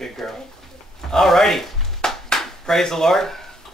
Good girl. All righty. Praise the Lord.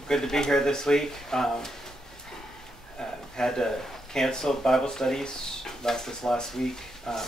Good to be here this week. Um, uh, had to cancel Bible studies last this last week, um,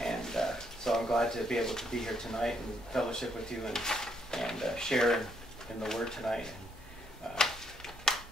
and uh, so I'm glad to be able to be here tonight and fellowship with you and and uh, share in, in, the Word tonight. And, uh,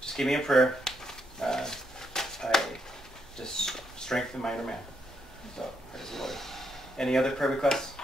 just give me a prayer. Uh, I just strengthen my inner man. So praise the Lord. Any other prayer requests?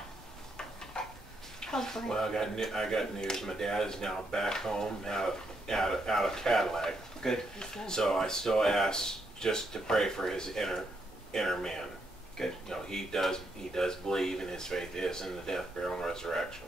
Well, I got I got news. My dad is now back home out of out of, out of Cadillac. Good. So I still ask just to pray for his inner inner man. Good. You know, he does he does believe and his faith is in the death, burial, and resurrection.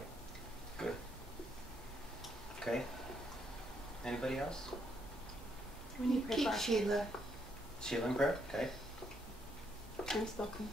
Good. Okay. Anybody else? We need prayer Keep Sheila. Sheila in prayer? Okay. unspoken.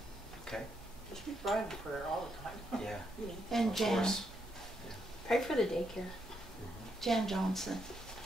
Okay. Just keep Brian in prayer all the time. Yeah. You know. And Of Jan. course. Pray for the daycare. Mm-hmm. Jan Johnson.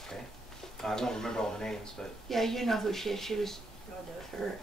Okay. I don't remember all the names, but Yeah, you know who she is. She was oh, God does. her.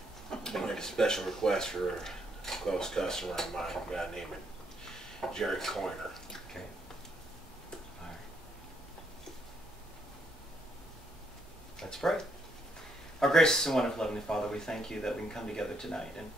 I make a special request for a close customer of mine, a guy named Jerry Coiner. okay. All right. Let's pray. Our gracious and wonderful Heavenly Father, we thank you that we can come together tonight. And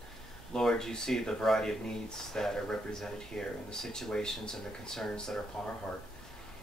Lord, you see the variety of needs that are represented here and the situations and the concerns that are upon our heart.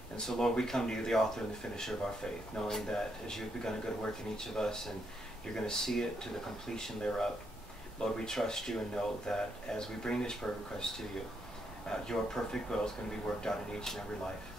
And so, Lord, we come to you, the author and the finisher of our faith, knowing that as you've begun a good work in each of us and you're going to see it to the completion thereof. Lord, we trust you and know that as we bring this prayer request to you, uh, your perfect will is going to be worked out in each and every life.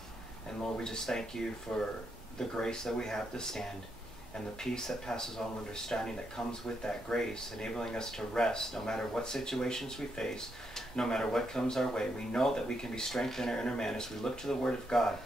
And Lord, we just thank you for the grace that we have to stand and the peace that passes all understanding that comes with that grace, enabling us to rest no matter what situations we face, no matter what comes our way. We know that we can be strengthened in our inner man as we look to the Word of God,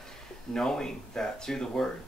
knowing that through the Word,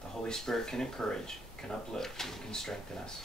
the Holy Spirit can encourage, can uplift, and can strengthen us.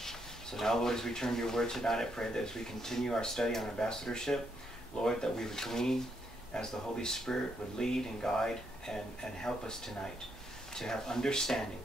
So now, Lord, as we turn to your Word tonight, I pray that as we continue our study on ambassadorship, Lord, that we would glean as the Holy Spirit would lead and guide and, and help us tonight to have understanding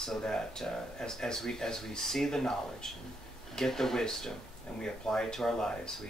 so that uh, as, as, we, as we see the knowledge and get the wisdom and we apply it to our lives, we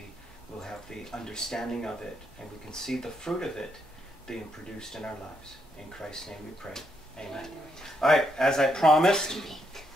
will have the understanding of it and we can see the fruit of it being produced in our lives. In Christ's name we pray. Amen. All right, as I promised,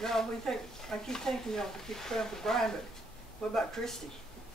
No, we think, I keep thinking, you know, we keep praying for Brian, but what about Christy?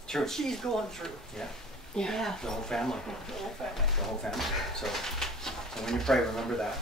true, What she's going through, yeah, Yeah. the whole family. the whole family. the whole family. So, so when you pray, remember that.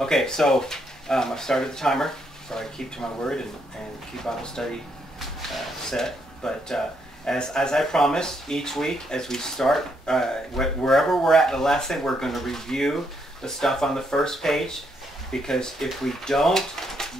Okay, so um, I started the timer, so I keep to my word and, and keep Bible study uh, set. But uh, as, as I promised, each week as we start, uh, wh- wherever we're at in the lesson, we're going to review the stuff on the first page. Because if we don't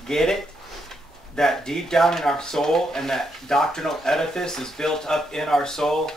get it, that deep down in our soul and that doctrinal edifice is built up in our soul,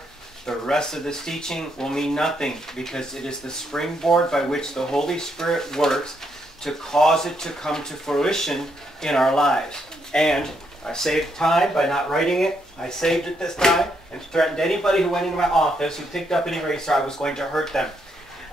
the rest of this teaching will mean nothing because it is the springboard by which the Holy Spirit works to cause it to come to fruition in our lives. And I saved time by not writing it. I saved it this time and threatened anybody who went into my office who picked up an eraser I was going to hurt them.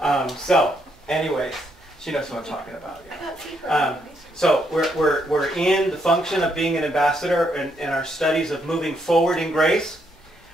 Um, so, anyways, she knows what I'm talking about. yeah. Um, so we're, we're, we're in the function of being an ambassador in, in our studies of moving forward in grace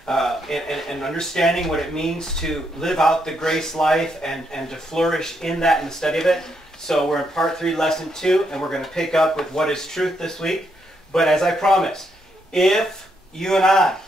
uh, and, and- and understanding what it means to live out the grace life and, and to flourish in that in the study of it. So we're in part three, lesson two, and we're going to pick up with what is truth this week. But as I promised, if you and I,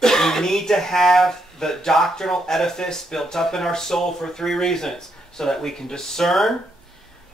we need to have the doctrinal edifice built up in our soul for three reasons. So that we can discern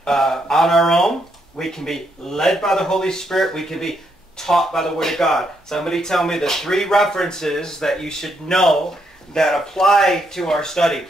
uh, on our own, we can be led by the Holy Spirit, we can be taught by the Word of God. Somebody tell me the three references that you should know that apply to our study.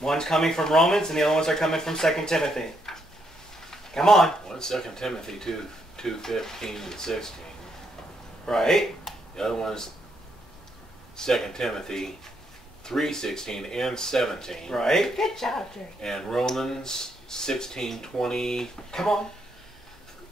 One's coming from Romans and the other ones are coming from 2 Timothy. Come on. One Second Timothy two two fifteen and sixteen. Right? The other one's is Second Timothy three sixteen and seventeen. Right? Good job, Jerry. And Romans 16, 20, Come on.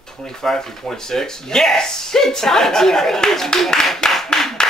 25 through 26. Yes! Good job, Jerry.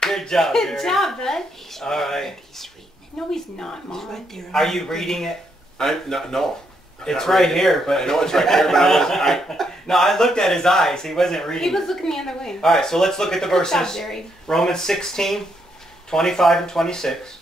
Good job, Good Gary. job, bud. All right. No, he's not, Mom. He's right there. Are you reading it? I'm no. It's right reading here, but I know it's right there. but I was, I, no, I looked at his eyes. He wasn't reading. He was looking the other way. All right, so let's look at the Good job, verses. Jerry. Romans 16, 25 and 26.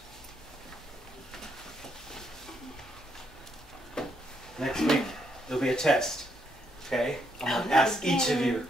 Next week, there'll be a test. Okay? I'm oh, going to ask each of you.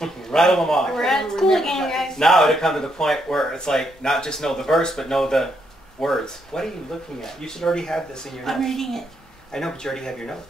Rattle them off. We're at school again, guys. Now it'll come to the point where it's like, not just know the verse, but know the words. What are you looking at? You should already have this in your notes. I'm notes. reading it. I know, but you already have your notes.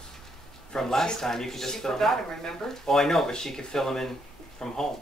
From last She- time, you could just fill them forgot in. him, remember? Oh, I know, but she could fill them in from home.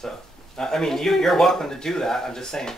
So, I I mean, you, you're welcome to do that, I'm just saying.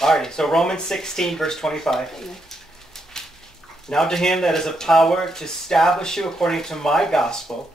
All right, so Romans 16, verse 25. There you go. Now to him that is a power to establish you according to my gospel,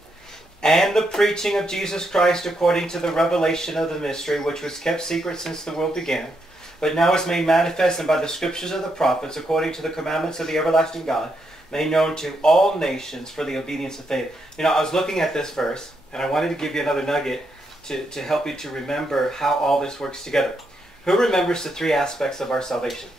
and the preaching of Jesus Christ according to the revelation of the mystery, which was kept secret since the world began, but now is made manifest and by the scriptures of the prophets, according to the commandments of the everlasting God, made known to all nations for the obedience of faith. You know, I was looking at this verse, and I wanted to give you another nugget to, to help you to remember how all this works together. Who remembers the three aspects of our salvation?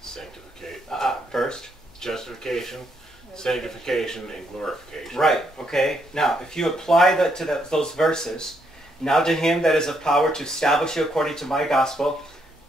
Sanctification, Uh, first, justification, sanctification, and glorification. Right, okay. Now, if you apply that to that, those verses, now to him that is of power to establish you according to my gospel,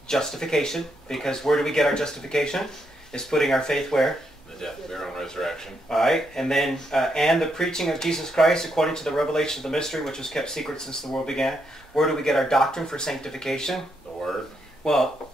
justification, because where do we get our justification? Is putting our faith where? The death, burial, and resurrection. All right, and then, uh, and the preaching of Jesus Christ according to the revelation of the mystery which was kept secret since the world began. Where do we get our doctrine for sanctification? The word. Well,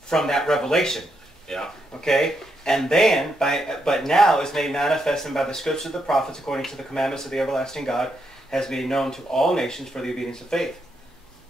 from that revelation. Yeah. Okay? And then, by, but now is made manifest and by the scriptures of the prophets according to the commandments of the everlasting God has been known to all nations for the obedience of faith.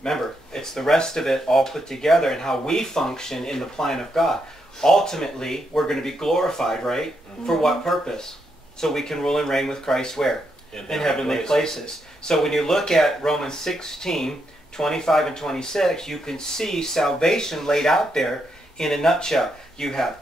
Remember, it's the rest of it all put together and how we function in the plan of God. Ultimately, we're going to be glorified, right? For mm-hmm. what purpose? So we can rule and reign with Christ where? In heavenly places. So when you look at Romans 16, 25 and 26, you can see salvation laid out there in a nutshell. You have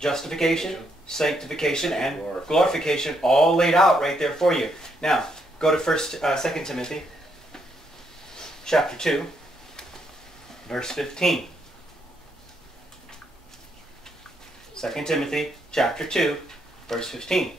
justification, sanctification, and Glorification. glorification all laid out right there for you. Now, go to first, uh, 2 Timothy, chapter 2, verse 15. 2 Timothy, chapter 2, verse 15.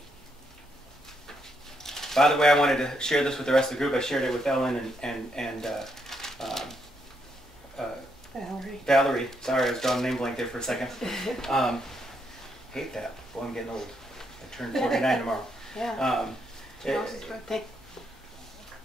By the way, I wanted to share this with the rest of the group. I shared it with Ellen and, and, and uh, um, uh, Valerie. Valerie. Sorry, I was drawing a name blank there for a second. Um, hate that. Boy, I'm getting old. I turn 49 tomorrow. Yeah. Um, it-.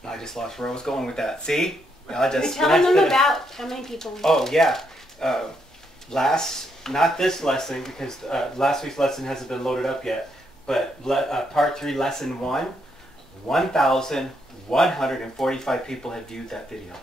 I just lost where I was going with that. See? I You're just, telling them finished- about how many people. Oh, yeah. Uh, last, not this lesson, because uh, last week's lesson hasn't been loaded up yet, but le- uh, part three, lesson one, 1,145 people had viewed that video.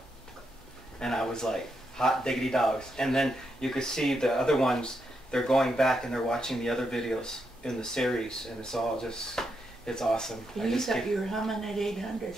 And I was like, hot diggity dogs. And then you could see the other ones, they're going back and they're watching the other videos in the series, and it's all just, it's awesome. I You just thought get- you were humming at eight hundred.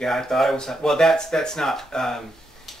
Yeah, I thought it was. Well, that's that's not. Um,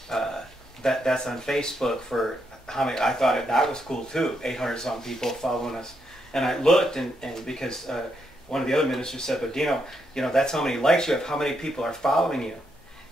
uh, that that's on Facebook for how many? I thought it, that was cool too. 800 some people following us, and I looked and, and because uh, one of the other ministers said, but Dino, you know that's how many likes you have. How many people are following you?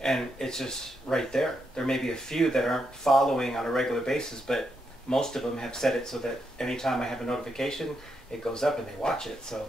And it's just right there. There may be a few that aren't following on a regular basis, but most of them have set it so that anytime I have a notification, it goes up and they watch it. So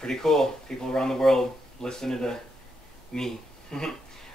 pretty cool. People around the world listening to me.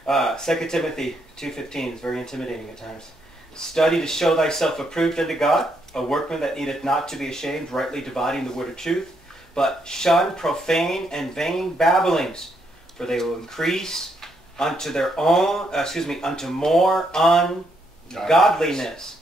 uh, 2 Timothy 2.15 is very intimidating at times. Study to show thyself approved unto God, a workman that needeth not to be ashamed, rightly dividing the word of truth, but shun profane and vain babblings, for they will increase unto their own, uh, excuse me, unto more ungodliness.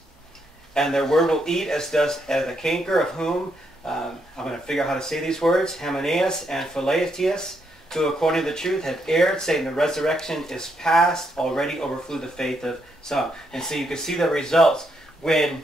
And their word will eat as does as the canker of whom, um, I'm going to figure out how to say these words, Hymenaeus and Philetus, who according to the truth have erred, saying the resurrection is past, already overflew the faith of some. And so you can see the results when,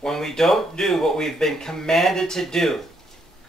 when we don't do what we've been commanded to do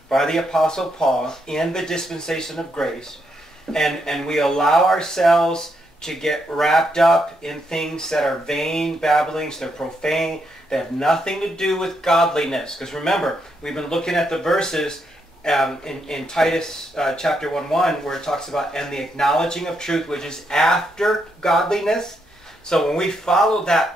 by the Apostle Paul in the dispensation of grace, and, and we allow ourselves to get wrapped up in things that are vain babblings, they're profane, they have nothing to do with godliness. Because remember, we've been looking at the verses um, in, in Titus uh, chapter 1, 1, where it talks about, and the acknowledging of truth, which is after godliness. So when we follow that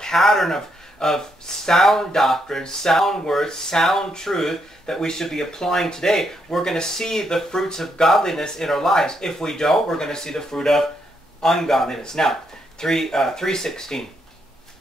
pattern of, of sound doctrine, sound words, sound truth that we should be applying today, we're going to see the fruits of godliness in our lives. If we don't, we're going to see the fruit of ungodliness. Now, 3, uh, 316.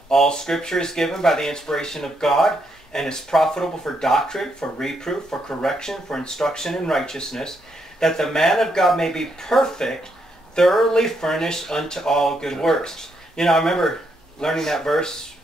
All scripture is given by the inspiration of God and is profitable for doctrine, for reproof, for correction, for instruction in righteousness, that the man of God may be perfect, thoroughly furnished unto all good works. You know, I remember learning that verse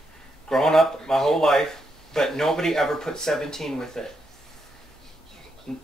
growing up my whole life, but nobody ever put 17 with it.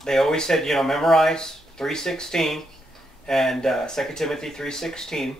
They always said, you know, memorize 316 and uh, 2 Timothy 316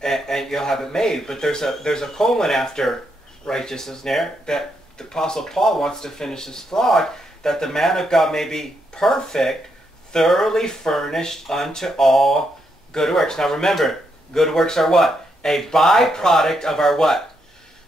and, and you'll have it made. But there's a there's a colon after righteousness there that the Apostle Paul wants to finish his thought that the man of God may be perfect, thoroughly furnished unto all good works. Now remember, good works are what? A byproduct of our what?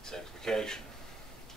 Sanctification,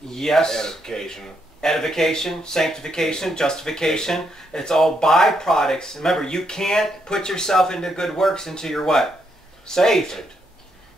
Yes. edification, edification, sanctification, justification. It's all byproducts. Remember, you can't put yourself into good works until you're what? Saved. saved.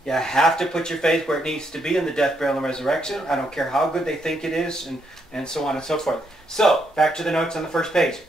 You have to put your faith where it needs to be in the death, burial, and resurrection. I don't care how good they think it is, and, and so on and so forth. So, back to the notes on the first page.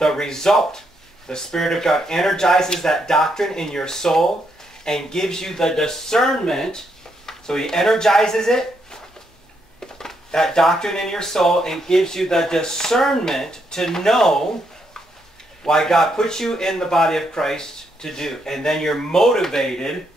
The result, the Spirit of God energizes that doctrine in your soul and gives you the discernment. So he energizes it, that doctrine in your soul, and gives you the discernment to know why God puts you in the body of Christ to do. And then you're motivated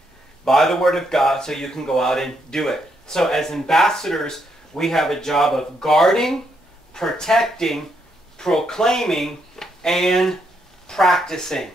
by the Word of God so you can go out and do it. So as ambassadors, we have a job of guarding, protecting, proclaiming, and practicing.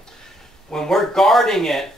When we're guarding it,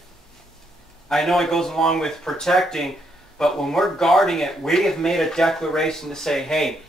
I know it goes along with protecting, but when we're guarding it, we have made a declaration to say, hey,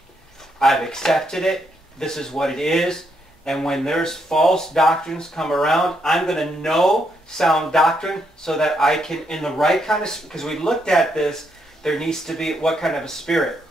I've accepted it. This is what it is. And when there's false doctrines come around, I'm going to know sound doctrine so that I can, in the right kind of, because we looked at this, there needs to be what kind of a spirit.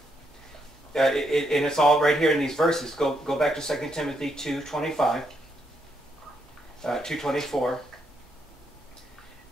Uh, it, it, and it's all right here in these verses. Go, go back to 2 Timothy 2.25, uh, 2.24.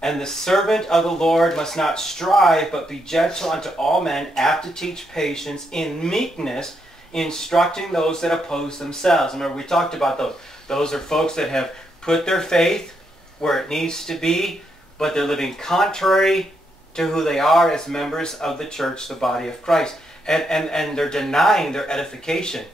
And the servant of the Lord must not strive, but be gentle unto all men, apt to teach patience, in meekness, instructing those that oppose themselves. Remember, we talked about those. Those are folks that have put their faith where it needs to be, but they're living contrary to who they are as members of the church, the body of Christ. And, and, and they're denying their edification,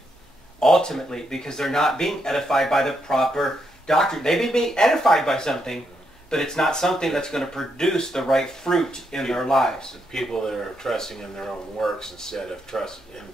ultimately, because they're not being edified by the proper doctrine. They may be edified by something, but it's not something that's going to produce the right fruit in their lives. People that are trusting in their own works instead of trusting in,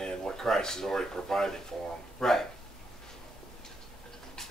in what Christ has already provided for them. Right.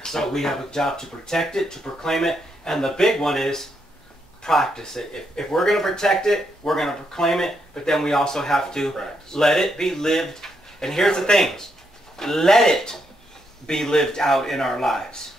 So we have a job to protect it, to proclaim it, and the big one is practice it. If, if we're going to protect it, we're going to proclaim it, but then we also have to Practice. let it be lived. And here's the thing. Let it be lived out in our lives.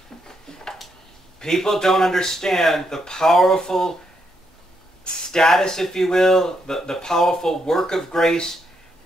People don't understand the powerful status, if you will, the, the powerful work of grace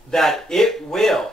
that it will,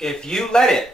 if you let it,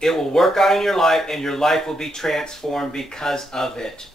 it will work out in your life and your life will be transformed because of it.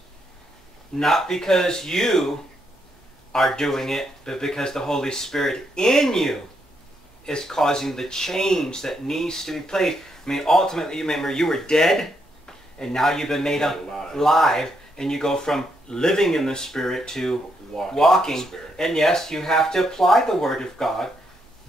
Not because you are doing it, but because the Holy Spirit in you is causing the change that needs to be placed. I mean, ultimately, you remember you were dead and now you've been made Alive. alive and you go from living in the Spirit to Walking in the And yes, you have to apply the Word of God,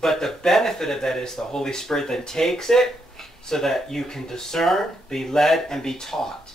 but the benefit of that is the Holy Spirit then takes it so that you can discern, be led, and be taught.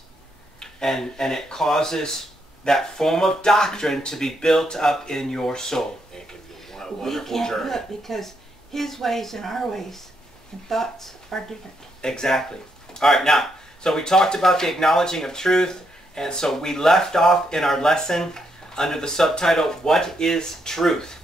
And, and it causes that form of doctrine to be built up in your soul. It can be a wonderful We can't do journey. it because his ways and our ways and thoughts are different. Exactly. All right, now, so we talked about the acknowledging of truth, and so we left off in our lesson under the subtitle, What is Truth?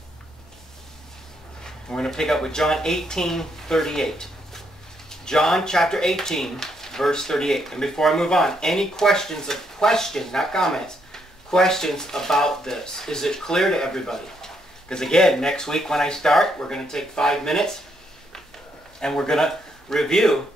We're going to pick up with John 18, 38. John chapter 18, verse 38. And before I move on, any questions, of questions, not comments, questions about this? Is it clear to everybody? Because again, next week when I start, we're going to take five minutes and we're going to review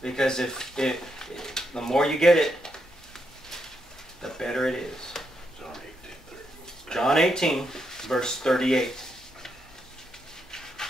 because if, if, if the more you get it, the better it is. John 18, John 18, verse 38.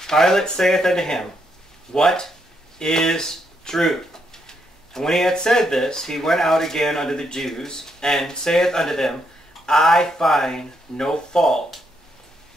Pilate saith unto him, What is truth? And when he had said this, he went out again unto the Jews, and saith unto them, I find no fault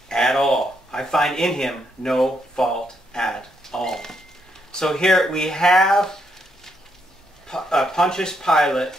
at all. I find in him no fault at all. So here we have uh, Pontius Pilate,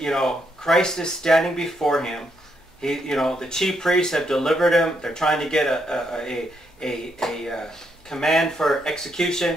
you know, Christ is standing before him. He, you know, the chief priests have delivered him. They're trying to get a, a, a, a, a uh, command for execution.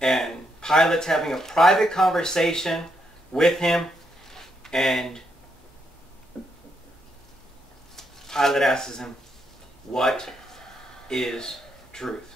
And Pilate's having a private conversation with him. And Pilate asks him, what is truth?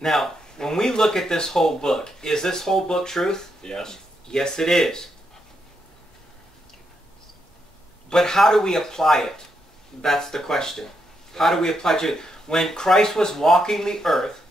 Now, when we look at this whole book, is this whole book truth? Yes? Yes, it is. But how do we apply it? That's the question. How do we apply truth? When Christ was walking the earth,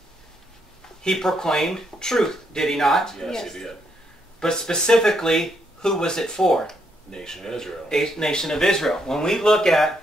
he proclaimed truth, did he not? Yes, Yes. he did. But specifically, who was it for? Nation of Israel. A nation of Israel. When we look at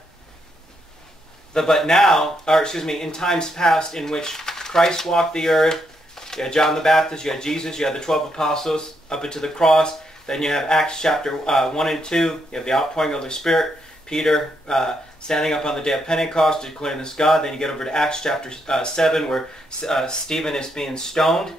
the but now, or excuse me, in times past in which Christ walked the earth, you had John the Baptist, you had Jesus, you had the 12 apostles up into the cross, then you have Acts chapter uh, 1 and 2, you have the outpouring of the Spirit, Peter uh, standing up on the day of Pentecost declaring this God, then you get over to Acts chapter uh, 7 where uh, Stephen is being stoned.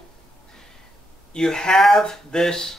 You have this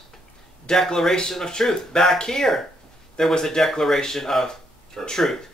declaration of truth. Back here, there was a declaration of truth.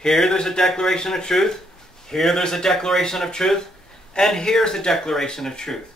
Here there's a declaration of truth. Here there's a declaration of truth. And here's a declaration of truth.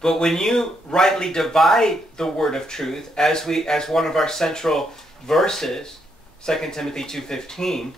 But when you rightly divide the word of truth, as we as one of our central verses, 2 Timothy 2.15,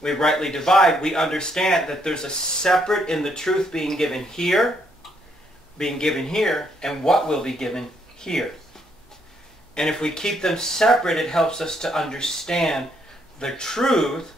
we rightly divide, we understand that there's a separate in the truth being given here, being given here, and what will be given here. And if we keep them separate, it helps us to understand the truth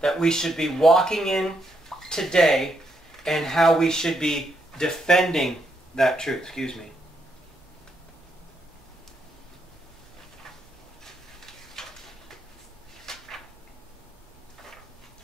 that we should be walking in today and how we should be defending that truth. Excuse me.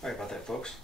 Sorry about that, folks.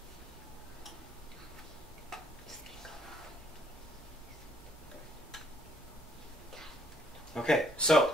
Okay, so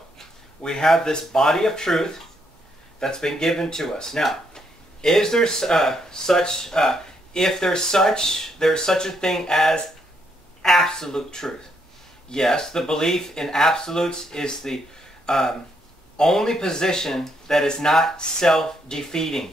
we have this body of truth that's been given to us. Now, is there uh, such, uh, if there's such, there's such a thing as absolute truth? Yes, the belief in absolutes is the um, only position that is not self-defeating.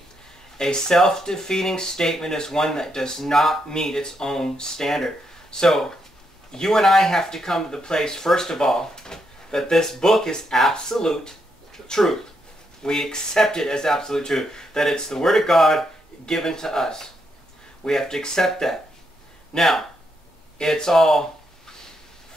A self-defeating statement is one that does not meet its own standard. So, you and I have to come to the place, first of all, that this book is absolute truth. We accept it as absolute truth. That it's the Word of God given to us. We have to accept that. Now, it's all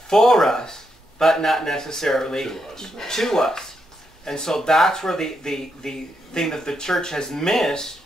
for us, but not necessarily To us. to us. And so that's where the, the, the thing that the church has missed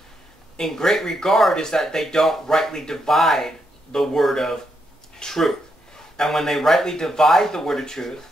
in great regard is that they don't rightly divide the word of truth. And when they rightly divide the word of truth,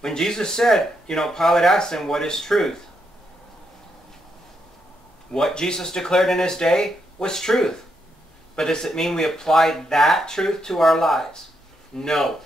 when Jesus said, you know, Pilate asked him, what is truth? What Jesus declared in his day was truth. But does it mean we apply that truth to our lives? No.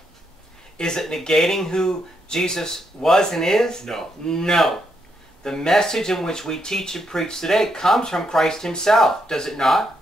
Is it negating who Jesus was and is? No. No. The message in which we teach and preach today comes from Christ himself, does it not?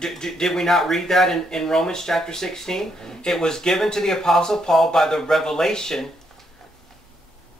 D- did we not read that in, in Romans chapter 16? Mm-hmm. It was given to the Apostle Paul by the revelation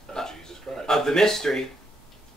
Of Jesus Christ. of the mystery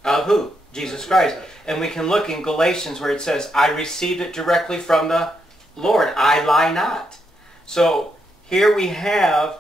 of who? Jesus Christ. And we can look in Galatians where it says, I received it directly from the Lord. I lie not. So here we have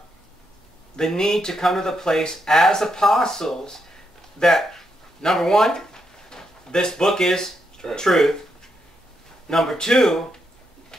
the need to come to the place as apostles that, number one, this book is True. truth. Number two,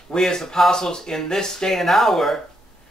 we as apostles in this day and hour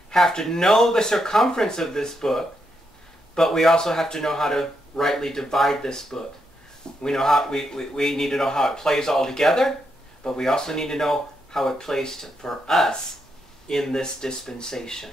have to know the circumference of this book, but we also have to know how to rightly divide this book. We know how we, we, we need to know how it plays all together, but we also need to know how it plays to, for us in this dispensation.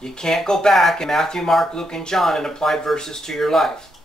You can't go back in Matthew, Mark, Luke, and John and apply verses to your life.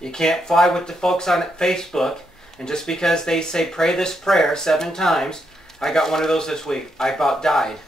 You can't fly with the folks on Facebook and just because they say pray this prayer seven times, I got one of those this week. I about died.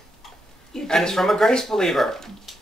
And it's from a grace believer.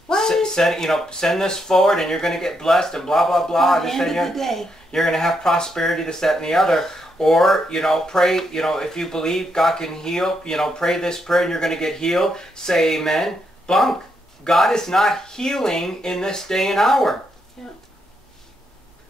What? S- send, you know, send this forward and you're going to get blessed and blah, blah, blah. The This, end of the day, you're going to have prosperity, this, that, and the other. or, you know, pray, you know, if you believe God can heal, you know, pray this prayer and you're going to get healed, say amen. Bunk. God is not healing in this day and hour.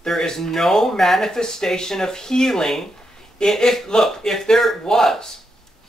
There is no manifestation of healing. If, look, if there was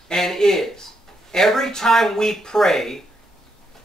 and is, every time we pray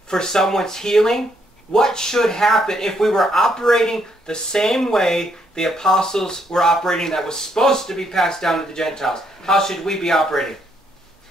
for someone's healing, what should happen if we were operating the same way the apostles were operating that was supposed to be passed down to the Gentiles? How should we be operating?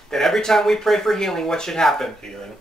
That every time we pray for healing, what should happen? Healing.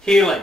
Healing.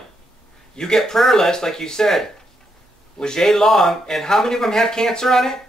You get prayer lists, like you said, was yay long, and how many of them have cancer on it?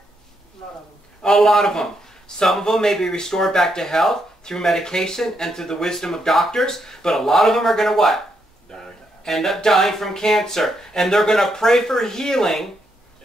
A lot of them. A lot of them. Some of them may be restored back to health through medication and through the wisdom of doctors, but a lot of them are going to what? Dying. End up dying from cancer. And they're going to pray for healing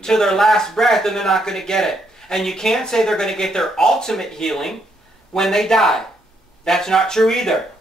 to their last breath and they're not going to get it. And you can't say they're going to get their ultimate healing when they die. That's not true either.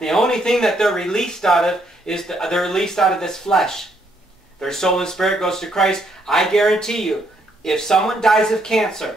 The only thing that they're released out of is the, they're released out of this flesh. Their soul and spirit goes to Christ. I guarantee you, if someone dies of cancer,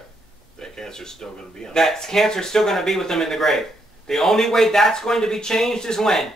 That cancer's still going to be on. that cancer is still going to be with them in the grave. The only way that's going to be changed is when?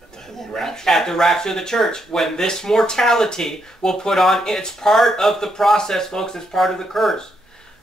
At The rapture. At the rapture of the church. When this mortality will put on, it's part of the process, folks. It's part of the curse.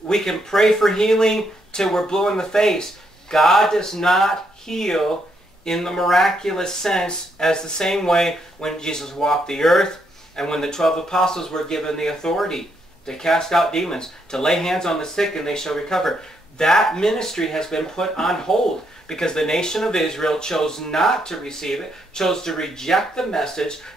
We can pray for healing till we're blue in the face. God does not heal in the miraculous sense as the same way when Jesus walked the earth and when the 12 apostles were given the authority to cast out demons, to lay hands on the sick and they shall recover. That ministry has been put on hold because the nation of Israel chose not to receive it, chose to reject the message.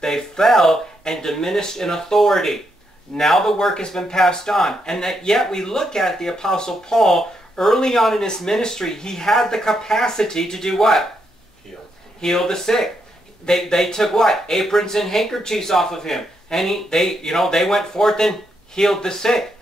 They fell and diminished in authority. Now the work has been passed on. And that yet we look at the Apostle Paul early on in his ministry, he had the capacity to do what? Healed. heal the sick. They, they took what? Aprons and handkerchiefs off of him. And he, they, you know, they went forth and healed the sick.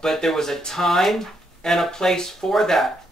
But there was a time and a place for that.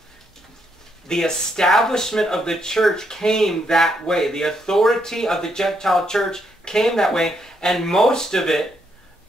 The establishment of the church came that way. The authority of the Gentile church came that way. And most of it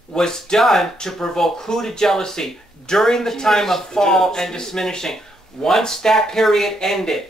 was done to provoke who to jealousy during the time of fall and diminishing. Once that period ended,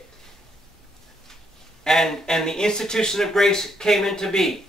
and, and the institution of grace came into being,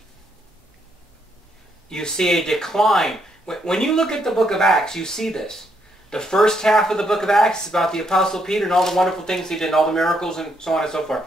you see a decline. When- When you look at the book of Acts, you see this. The first half of the book of Acts is about the Apostle Peter and all the wonderful things he did, and all the miracles and so on and so forth.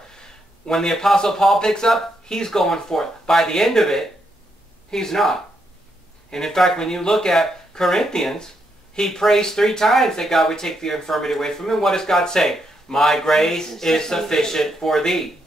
When the Apostle Paul picks up, he's going forth. By the end of it, he's not. And in fact, when you look at Corinthians, he prays three times that God would take the infirmity away from him. What does God say? My grace is sufficient for thee.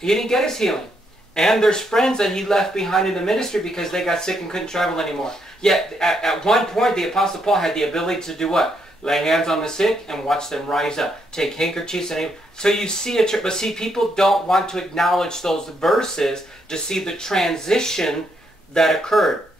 He didn't get his healing. And there's friends that he left behind in the ministry because they got sick and couldn't travel anymore. Yet at, at one point the Apostle Paul had the ability to do what? Lay hands on the sick and watch them rise up. Take handkerchiefs and so you see a but see people don't want to acknowledge those verses to see the transition that occurred.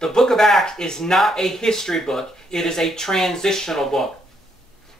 The book of Acts is not a history book. It is a transitional book.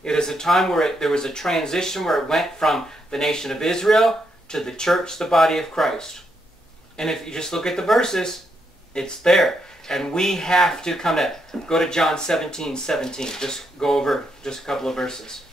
It is a time where it, there was a transition where it went from the nation of Israel to the church, the body of Christ. And if you just look at the verses, it's there. And we have to come to, go to John 17, 17. Just go over just a couple of verses.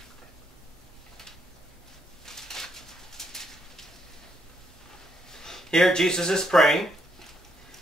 Here Jesus is praying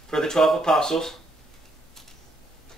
for the 12 apostles.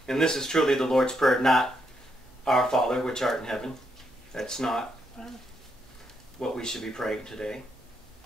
And this is truly the Lord's Prayer, not our Father, which art in heaven. That's not what we should be praying today.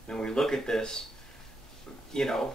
And we look at this, you know,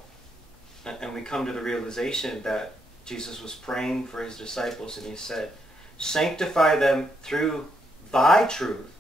and we come to the realization that Jesus was praying for his disciples and he said, sanctify them through thy truth.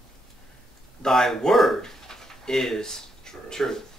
Thy word is True. truth.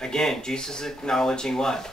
Again, Jesus is acknowledging what?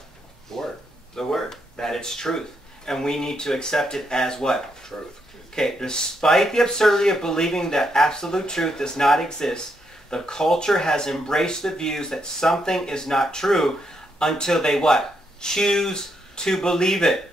The Word. The word. That it's truth. And we need to accept it as what? Truth. Okay, despite the absurdity of believing that absolute truth does not exist, the culture has embraced the views that something is not true until they what? Choose to believe it.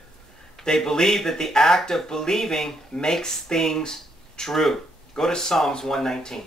They believe that the act of believing makes things true. Go to Psalms 119.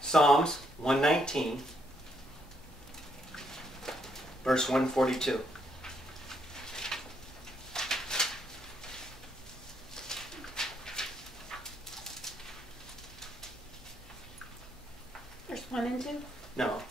Psalms 119, verse 142. One and two, No.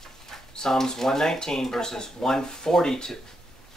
Psalms 119 verses 142.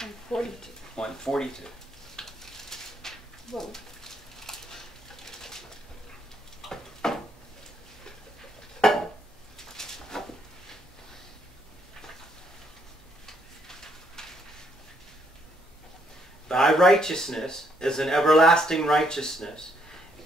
and forty-two. 142. Whoa. Thy righteousness is an everlasting righteousness,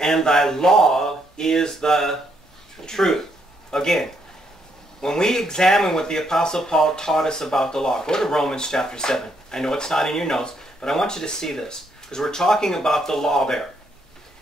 and thy law is the truth. Again, when we examine what the Apostle Paul taught us about the law, go to Romans chapter 7. I know it's not in your notes, but I want you to see this. Because we're talking about the law there.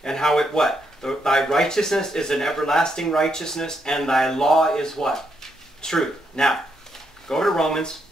And how it what? The- Thy righteousness is an everlasting righteousness, and thy law is what? Truth. Now, go to Romans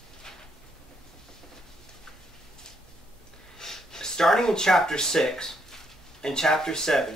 starting in chapter 6 and chapter 7,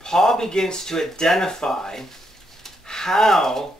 Paul begins to identify how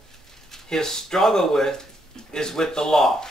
his struggle with is with the law.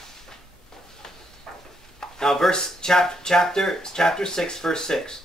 Now verse chap, chapter chapter 6 verse 6.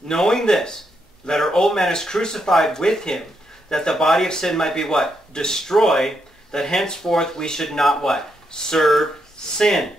Knowing this, that our old man is crucified with him, that the body of sin might be what? Destroyed, that henceforth we should not what? Serve sin.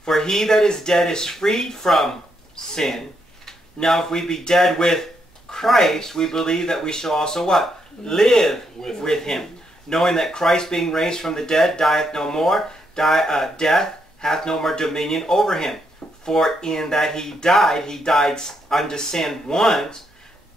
For he that is dead is freed from sin. Now if we be dead with Christ, we believe that we shall also what? Live With with, him. Knowing that Christ being raised from the dead dieth no more, die, uh, death hath no more dominion over him. For in that he died, he died unto sin once,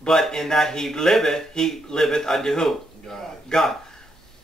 but in that he liveth, he liveth unto who? God. God.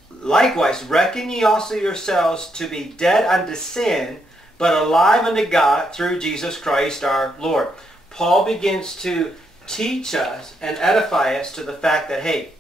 Likewise, reckon ye also yourselves to be dead unto sin, but alive unto God through Jesus Christ our Lord. Paul begins to teach us and edify us to the fact that, hey,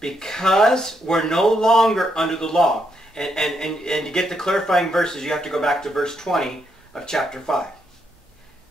because we're no longer under the law, and, and, and, and to get the clarifying verses, you have to go back to verse 20 of chapter 5. It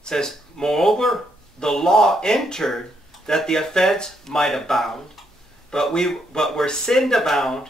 says, Moreover, the law entered that the offense might abound, but we but where sin abound,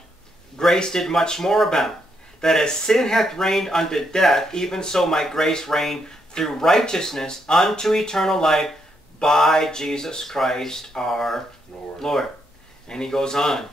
grace did much more abound. That as sin hath reigned unto death, even so might grace reign through righteousness unto eternal life by Jesus Christ our Lord. Lord. And he goes on,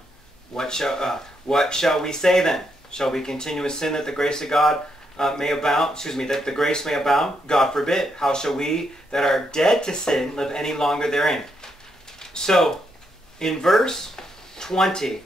what shall, uh, what shall we say then? Shall we continue in sin that the grace of God uh, may abound? Excuse me, that the grace may abound? God forbid. How shall we that are dead to sin live any longer therein? So, in verse 20,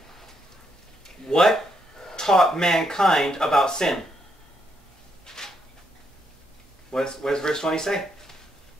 what taught mankind about sin? What's, what does verse 20 say?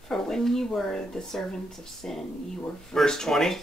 For when you were the servants of sin, you were... Verse 20?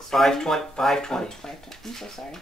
Five oh, twenty. Five twenty. I'm so sorry.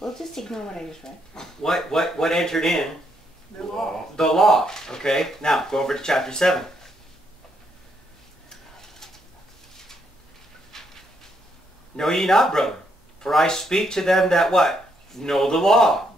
We'll just ignore what I just read. What what what entered in? The law. The law. Okay. Now go over to chapter seven. Know ye not, brother, for I speak to them that what? Know the law.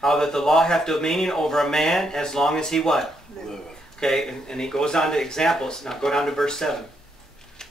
How that the law hath dominion over a man as long as he what? Okay, and, and he goes on to examples. Now go down to verse 7.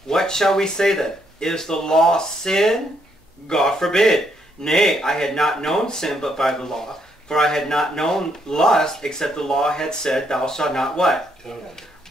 What shall we say then? Is the law sin? God forbid. Nay, I had not known sin but by the law. For I had not known lust except the law had said, Thou shalt not what?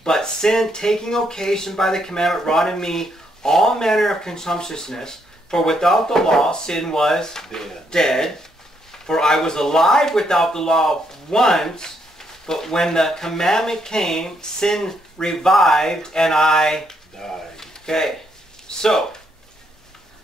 But sin, taking occasion by the commandment, wrought in me all manner of consumptuousness. For without the law, sin was Dead. dead. For I was alive without the law once, but when the commandment came, sin revived and I... Died. Okay, so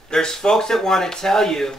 there's folks that want to tell you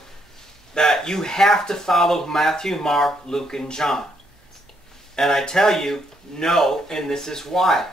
that you have to follow Matthew, Mark, Luke, and John. And I tell you, no, and this is why.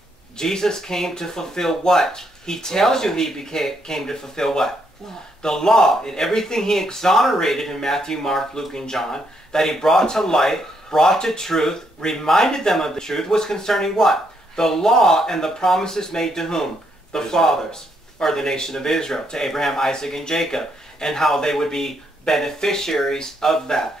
Jesus came to fulfill what? He tells you he became, came to fulfill what? Law. the law and everything he exonerated in Matthew, Mark, Luke, and John, that he brought to light, brought to truth, reminded them of the truth, was concerning what? The law and the promises made to whom? The Israel. fathers, or the nation of Israel, to Abraham, Isaac, and Jacob, and how they would be beneficiaries of that.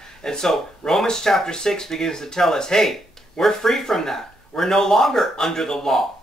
And so Romans chapter 6 begins to tell us, hey, we're free from that. We're no longer under the law.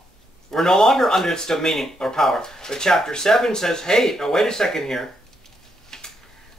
We're no longer under its dominion or power. But chapter 7 says, hey, now wait a second here.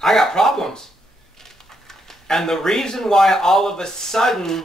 I got problems. And the reason why all of a sudden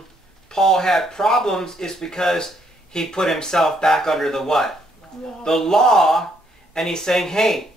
Paul had problems is because he put himself back under the what? Law. The law. And he's saying, hey,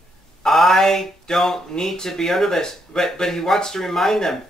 I don't need to be under this. But, but he wants to remind them.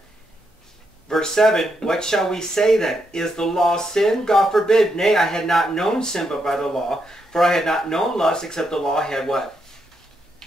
Verse 7, what shall we say then? Is the law sin? God forbid. Nay, I had not known sin but by the law. For I had not known lust except the law had what?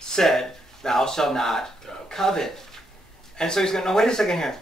Said, thou shalt not covet. And so he's going, no, wait a second here.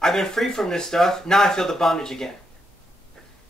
I've been free from this stuff. Now I feel the bondage again.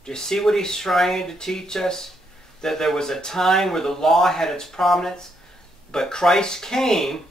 Do you see what he's trying to teach us? That there was a time where the law had its prominence, but Christ came,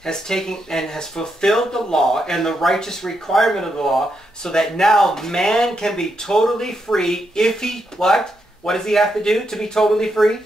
has taken and has fulfilled the law and the righteous requirement of the law, so that now man can be totally free if he what? What does he have to do to be totally free?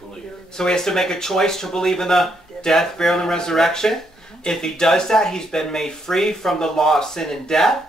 Believe. So he has to make a choice to believe in the death, burial, and resurrection. If he does that, he's been made free from the law of sin and death.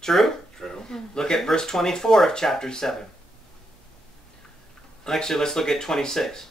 True? True. Mm-hmm. Look at verse 24 of chapter 7. Actually, let's look at 26.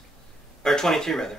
Or 23, rather.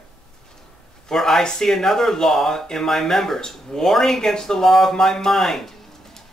For I see another law in my members, warring against the law of my mind,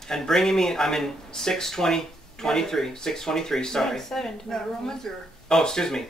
and bringing me, I'm in 620, 23, 623, sorry. Seven. Now Romans or, Oh, excuse me.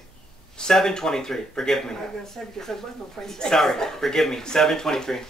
723, forgive me. I was gonna say, because I was no place. Sorry, forgive me. 723.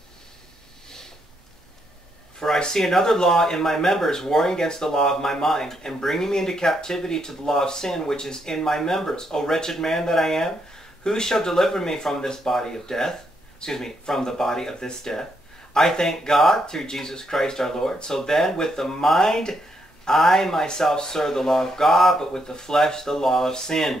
For I see another law in my members warring against the law of my mind, and bringing me into captivity to the law of sin which is in my members. O wretched man that I am, who shall deliver me from this body of death? Excuse me, from the body of this death. I thank God through Jesus Christ our Lord. So then with the mind I myself serve the law of God, but with the flesh the law of sin.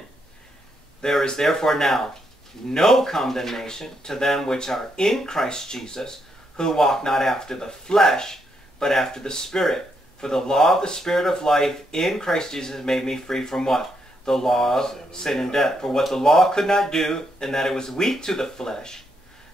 There is therefore now no condemnation to them which are in Christ Jesus, who walk not after the flesh, but after the Spirit. For the law of the Spirit of life in Christ Jesus made me free from what? The law of sin and death. For what the law could not do, in that it was weak to the flesh,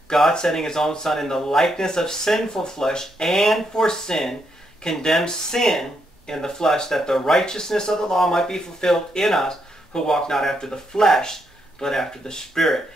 God sending his own Son in the likeness of sinful flesh, and for sin, condemned sin in the flesh, that the righteousness of the law might be fulfilled in us, who walk not after the flesh, but after the Spirit.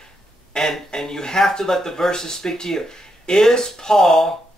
And, and you have to let the verses speak to you. Is Paul,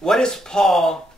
what is Paul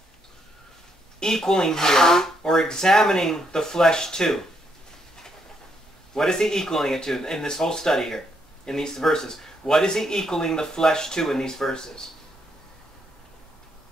equaling here, or examining the flesh to? What is he equaling it to in this whole study here, in these verses? What is he equaling the flesh to in these verses?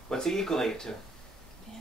What's he equaling it to?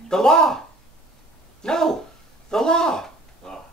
The law. No, the law. Oh,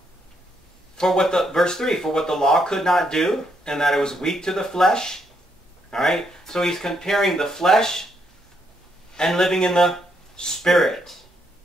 For what the, verse 3, for what the law could not do, and that it was weak to the flesh. All right? So he's comparing the flesh and living in the spirit.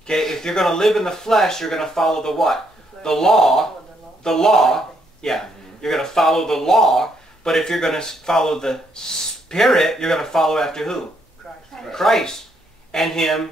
Okay, if you're going to live in the flesh, you're going to follow the what? The law. The law. Yeah. Mm-hmm. You're going to follow the law, but if you're going to follow the spirit, you're going to follow after who? Christ. Christ and him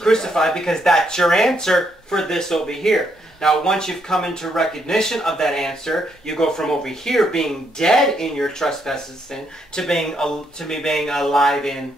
crucified because that's your answer for this over here. Now, once you've come into recognition of that answer, you go from over here being dead in your trespasses sin to being to be being alive in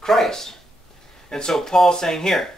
Christ. And so Paul's saying here,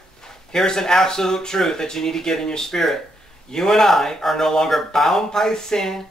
here's an absolute truth that you need to get in your spirit. You and I are no longer bound by sin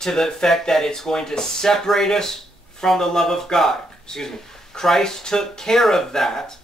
to the effect that it's going to separate us from the love of God. Excuse me. Christ took care of that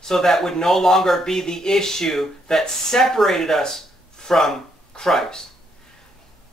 so that would no longer be the issue that separated us from Christ.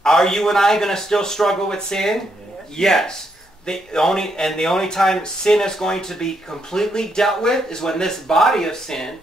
Are you and I going to still struggle with sin? Yes. The only and the only time sin is going to be completely dealt with is when this body of sin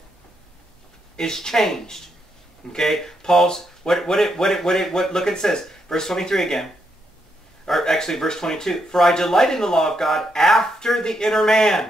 is changed. Okay? Paul's what what it what it what it what look it says verse 23 again. Or actually verse 22. For I delight in the law of God after the inner man.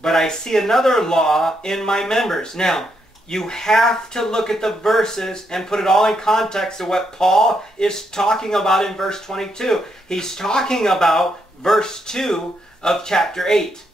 But I see another law in my members. Now, you have to look at the verses and put it all in context of what Paul is talking about in verse 22. He's talking about verse 2 of chapter 8.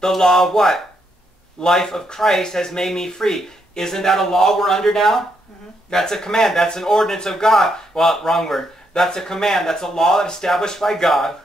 The law of what? Life of Christ has made me free. Isn't that a law we're under now? Mm-hmm. That's a command. That's an ordinance of God. Well, wrong word. That's a command. That's a law established by God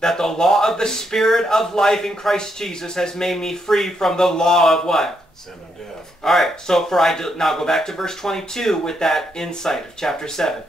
that the law of the Spirit of life in Christ Jesus has made me free from the law of what? sin and death. All right, so for I de- now go back to verse 22 with that insight of chapter 7.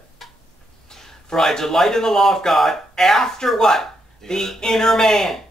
For I delight in the law of God after what? The The inner man.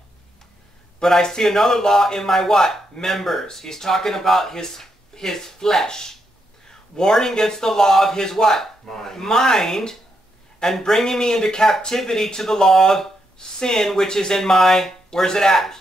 But I see another law in my what? Members. He's talking about his his flesh. Warning against the law of his what? Mind. Mind and bringing me into captivity to the law of sin which is in my where's it at?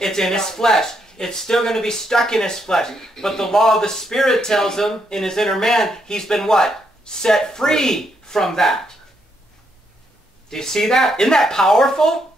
It's in his flesh. It's still going to be stuck in his flesh. But the law of the Spirit tells him in his inner man, he's been what? Set free from that. Do you see that? Isn't that powerful?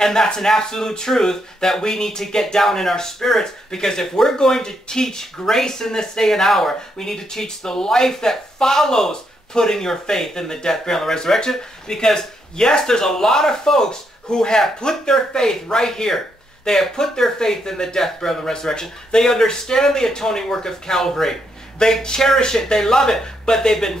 And that's an absolute truth that we need to get down in our spirits because if we're going to teach grace in this day and hour, we need to teach the life that follows putting your faith in the death, burial, and resurrection. Because yes, there's a lot of folks who have put their faith right here. They have put their faith in the death, burial, and resurrection. They understand the atoning work of Calvary. They cherish it. They love it. But they've been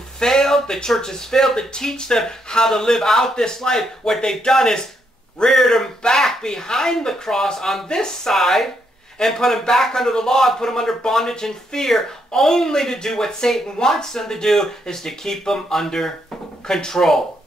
failed. The church has failed to teach them how to live out this life. What they've done is reared them back behind the cross on this side and put them back under the law and put them under bondage and fear only to do what Satan wants them to do is to keep them under control.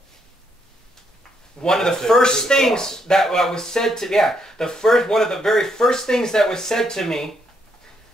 One of the first things that was said to yeah, the first one of the very first things that was said to me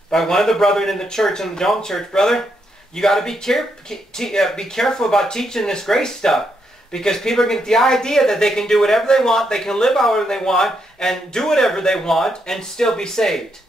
by one of the brethren in the church in the Dome Church, brother, you got to be care- uh, be careful about teaching this grace stuff because people get the idea that they can do whatever they want, they can live however they want, and do whatever they want and still be saved.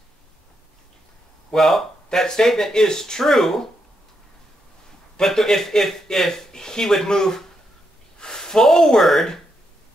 Well, that statement is true, but the, if if if he would move forward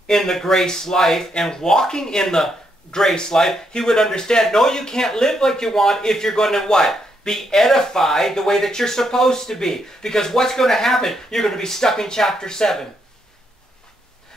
in the grace life and walking in the grace life, he would understand, no, you can't live like you want if you're going to what? Be edified the way that you're supposed to be. Because what's going to happen? You're going to be stuck in chapter 7.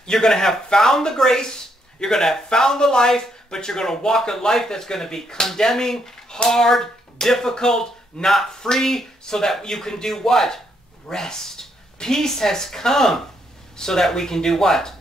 You're going to have found the grace, you're going to have found the life, but you're going to walk a life that's going to be condemning, hard, difficult, not free, so that you can do what? Rest. Peace has come so that we can do what?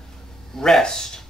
Rest.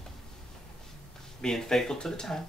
Being faithful to the time.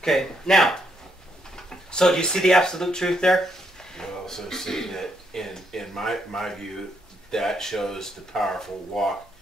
Okay, now, so do you see the absolute truth there? You also see that in, in my, my view, that shows the powerful walk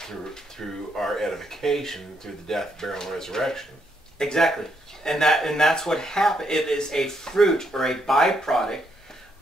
through, through our edification, through the death, burial, and resurrection. Exactly. And that and that's what happened. It is a fruit or a byproduct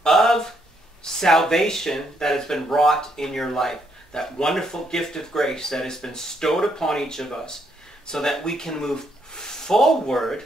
of salvation that has been wrought in your life. That wonderful gift of grace that has been stowed upon each of us so that we can move forward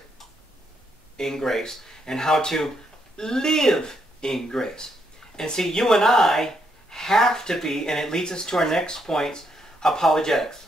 in grace and how to live in grace. And see, you and I have to be, and it leads us to our next point, apologetics.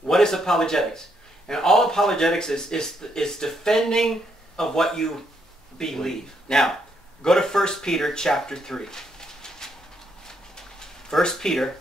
What is apologetics? And all apologetics is, is, is defending of what you believe. Now, go to 1 Peter chapter 3. 1 Peter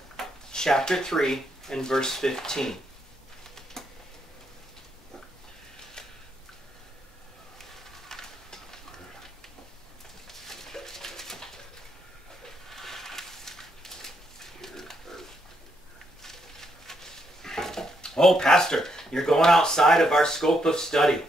chapter 3 and verse 15. Oh, Pastor, you're going outside of our scope of study.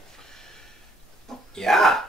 Yeah,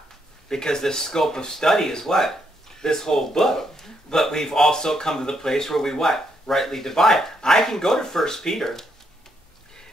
because the scope of study is what? This whole book. But we've also come to the place where we what? Rightly divide. I can go to 1 Peter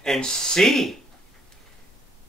and see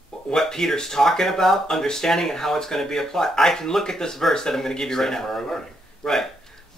what Peter's talking about, understanding and how it's going to be applied. I can look at this verse that I'm going to give you right now. Learning. Right.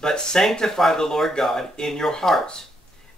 But sanctify the Lord God in your hearts,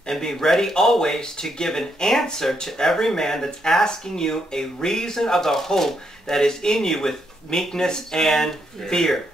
and be ready always to give an answer to every man that's asking you a reason of the hope that is in you with meekness and fear.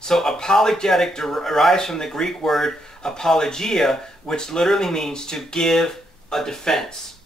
So apologetic derives from the Greek word apologia, which literally means to give a defense.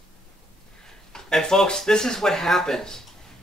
And folks, this is what happens.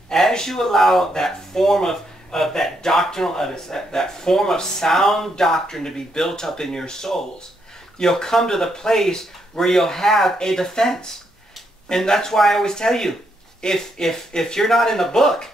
As you allow that form of, of that doctrinal, uh, that, that form of sound doctrine to be built up in your souls, you'll come to the place where you'll have a defense. And that's why I always tell you, if, if, if you're not in the book,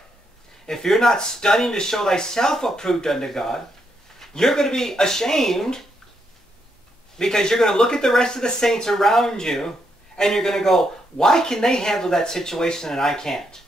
if you're not studying to show thyself approved unto God, you're going to be ashamed because you're going to look at the rest of the saints around you and you're going to go, why can they handle that situation and I can't?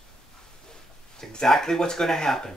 It's exactly what's going to happen.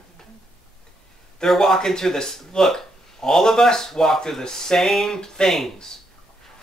They're walking through this. Look, all of us walk through the same things.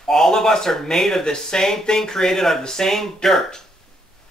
All of us are made of the same thing created out of the same dirt,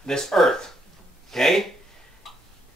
this earth. Okay?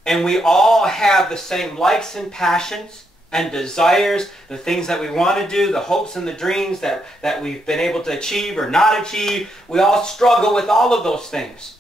and we all have the same likes and passions and desires, the things that we want to do, the hopes and the dreams that, that we've been able to achieve or not achieve. We all struggle with all of those things.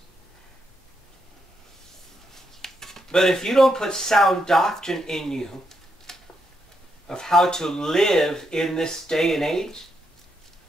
But if you don't put sound doctrine in you of how to live in this day and age,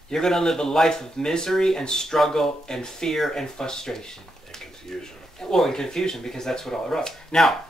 you're going to live a life of misery and struggle and fear and frustration. And confusion. Well, and confusion, because that's what all it was. Now,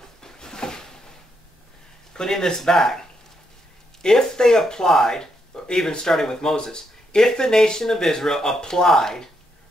putting this back, if they applied, even starting with Moses, if the nation of Israel applied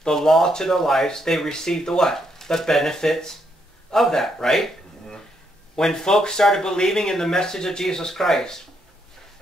the law to their lives, they received the what? The benefits of that, right? When folks started believing in the message of Jesus Christ,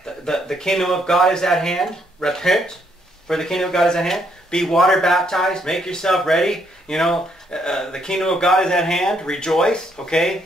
the, the, the kingdom of God is at hand, repent, for the kingdom of God is at hand. Be water baptized, make yourself ready. You know, uh, the kingdom of God is at hand, rejoice, okay?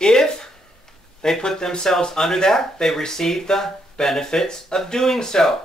If they put themselves under that, they receive the benefits of doing so.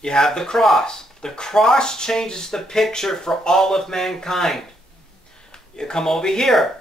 You have the cross. The cross changes the picture for all of mankind. You come over here.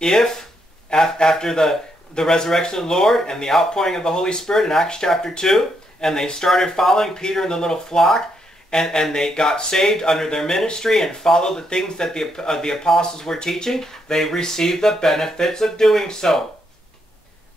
If, after the, the resurrection of the Lord and the outpouring of the Holy Spirit in Acts chapter 2, and they started following Peter and the little flock, and, and they got saved under their ministry and followed the things that the, uh, the apostles were teaching, they received the benefits of doing so.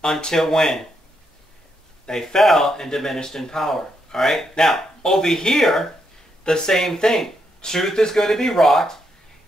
Until when? They fell and diminished in power. All right? Now, over here, the same thing. Truth is going to be wrought.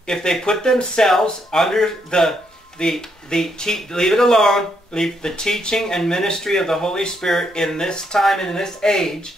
If they put themselves under the the the te- leave it alone, leave the teaching and ministry of the Holy Spirit in this time and in this age,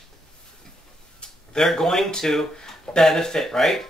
they're going to benefit, right?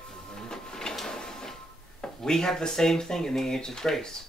We have the same thing in the age of grace.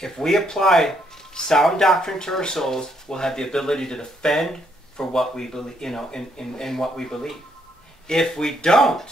If we apply sound doctrine to our souls, we'll have the ability to defend for what we believe, you know, in, in, in what we believe. If we don't,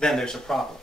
then there's a problem.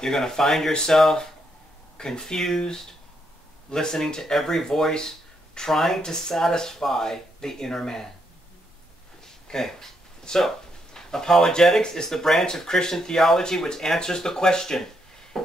You're going to find yourself confused, listening to every voice, trying to satisfy the inner man. Okay, so apologetics is the branch of Christian theology which answers the question,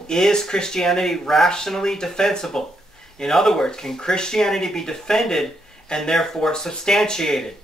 is Christianity rationally defensible? In other words, can Christianity be defended and therefore substantiated?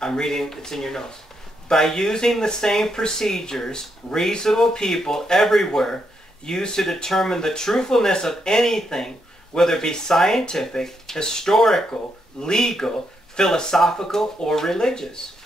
I'm reading, it's in your notes. By using the same procedures reasonable people everywhere use to determine the truthfulness of anything, whether it be scientific, historical, legal, philosophical, or religious.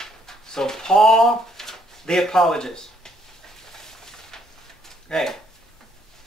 So Paul, the apologist. Okay.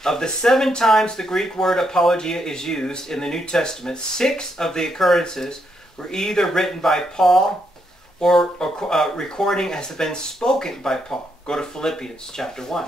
Of the seven times the Greek word apologia is used in the New Testament, six of the occurrences were either written by Paul or, or uh, recording has been spoken by Paul. Go to Philippians chapter 1,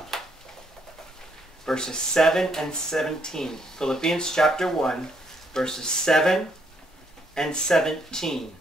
verses 7 and 17. Philippians chapter 1, verses 7 and 17.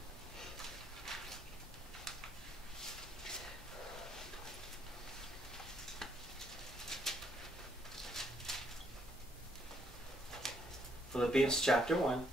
Philippians chapter 1.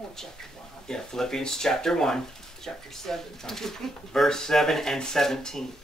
Oh, chapter one, Yeah, Philippians chapter 1, chapter seven. verse 7 and 17.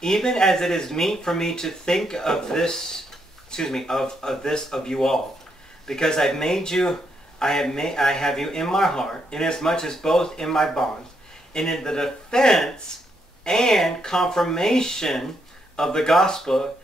Even as it is meet for me to think of this, excuse me, of, of this of you all, because I've made you, I have made, I have you in my heart, inasmuch as much as both in my bonds, and in the defense and confirmation of the gospel,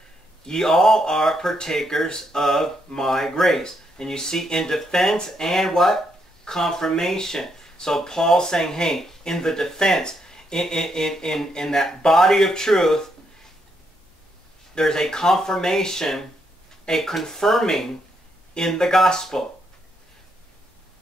ye all are partakers of my grace. And you see in defense and what? Confirmation. So Paul's saying, hey, in the defense, in, in, in, in that body of truth, there's a confirmation, a confirming in the gospel.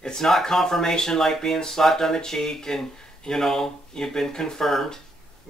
It's not confirmation like being slapped on the cheek and, you know, you've been confirmed.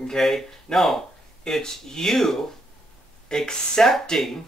Okay? No. It's you accepting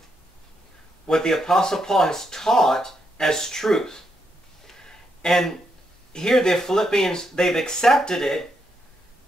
what the Apostle Paul has taught as truth. And here the Philippians, they've accepted it.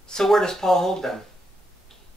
So where does Paul hold them?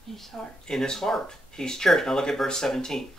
In his heart. In his heart. He's church. Now look at verse 17.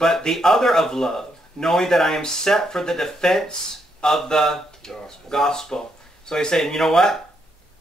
But the other of love, knowing that I am set for the defense of the Gospel. gospel. So he's saying, you know what?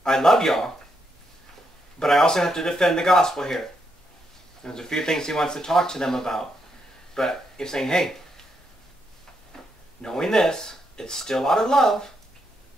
I love y'all, but I also have to defend the gospel here. There's a few things he wants to talk to them about. But he's saying, hey, knowing this, it's still out of love,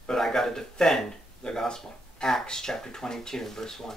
but I got to defend the gospel. Acts chapter 22 verse 1.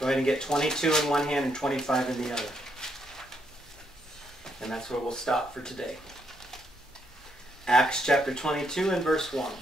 Go ahead and get 22 in one hand and 25 in the other. And that's where we'll stop for today. Acts chapter 22 and verse 1.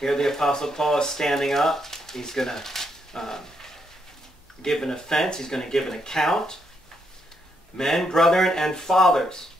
Here the Apostle Paul is standing up. He's going to um, give an offense. He's going to give an account. Men, brethren, and fathers,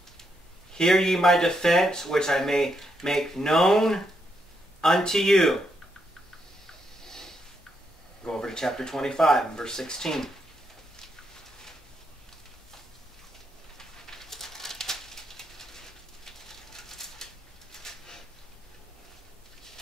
hear ye my defense, which I may make known unto you. Go over to chapter 25 and verse 16.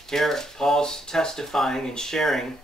Here, Paul's testifying and sharing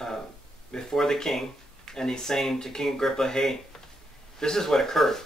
uh, before the king, and he's saying to King Agrippa, hey, this is what occurred.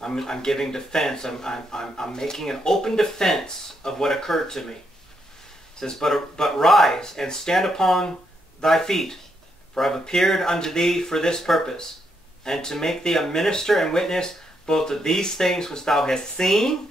I'm, I'm giving defense. I'm, I'm, I'm, making an open defense of what occurred to me. It says, but, but rise and stand upon thy feet, for I have appeared unto thee for this purpose, and to make thee a minister and witness both of these things which thou hast seen,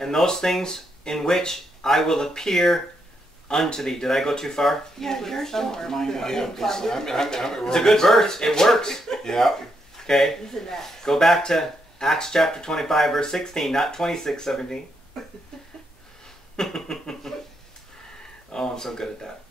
and those things in which I will appear unto thee. Did I go too far? Yeah, yours don't Somewhere. remind. Yeah, it's- I'm, I'm, I'm It's a good verse. It works. Yeah. Okay. Go back to Acts chapter 25, verse 16, not 26, 17. oh, I'm so good at that.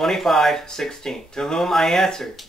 25, 16. To whom I answered,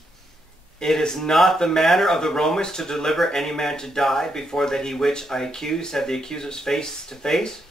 It is not the manner of the Romans to deliver any man to die before that he which I accuse have the accusers face to face,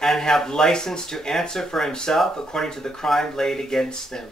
and have license to answer for himself according to the crime laid against them.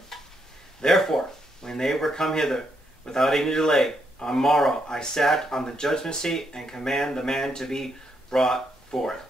Therefore, when they were come hither, without any delay, on morrow I sat on the judgment seat and command the man to be brought forth.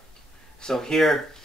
So here,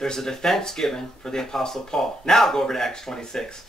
there's a defense given for the Apostle Paul. Now go over to Acts 26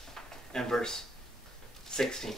and verse 16.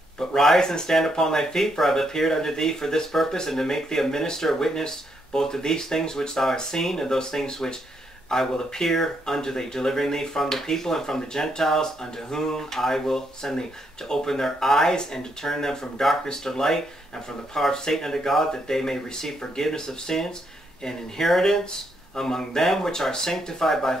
But rise and stand upon thy feet, for I have appeared unto thee for this purpose, and to make thee a minister, a witness, both of these things which thou hast seen, and those things which I will appear unto thee, delivering thee from the people and from the Gentiles, unto whom I will send thee, to open their eyes and to turn them from darkness to light, and from the power of Satan unto God, that they may receive forgiveness of sins and inheritance among them which are sanctified by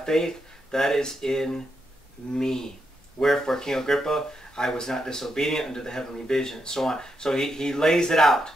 faith that is in me. Wherefore, King Agrippa, I was not disobedient unto the heavenly vision, and so on. So he, he lays it out,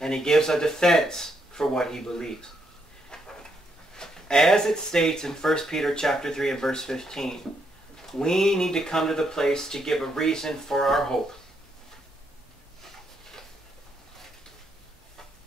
and he gives a defense for what he believes. As it states in 1 Peter chapter 3 and verse 15, we need to come to the place to give a reason for our hope.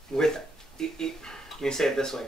With, it, it, let me say it this way.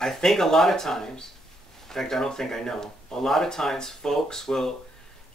I think a lot of times, in fact, I don't think I know, a lot of times folks will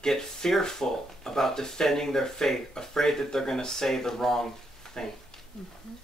get fearful about defending their faith, afraid that they're going to say the wrong thing. Mm-hmm.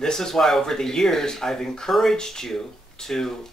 This is why over the years I've encouraged you to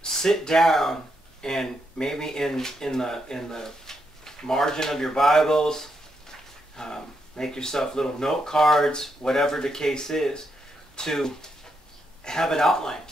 sit down and maybe in, in, the, in the margin of your Bibles, um, make yourself little note cards, whatever the case is, to have an outline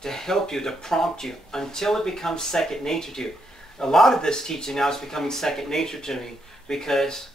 to help you, to prompt you, until it becomes second nature to you. A lot of this teaching now is becoming second nature to me because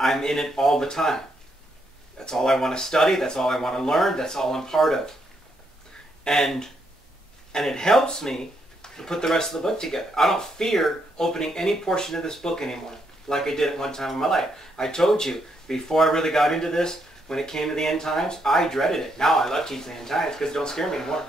I'm in it all the time. That's all I want to study. That's all I want to learn. That's all I'm part of. And, and it helps me to put the rest of the book together. I don't fear opening any portion of this book anymore like I did at one time in my life. I told you, before I really got into this, when it came to the end times, I dreaded it. Now I love teaching the end times because it don't scare me anymore.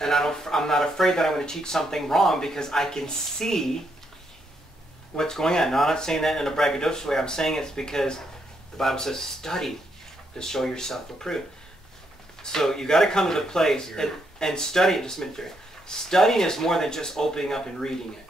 And I don't, I'm not afraid that I'm going to teach something wrong because I can see what's going on. Now I'm not saying that in a braggadocious way. I'm saying it's because the Bible says study to show yourself approved. So you got to come to the place and, and study it. Just a minute, Jerry. Studying is more than just opening up and reading it.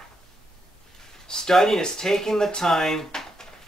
Studying is taking the time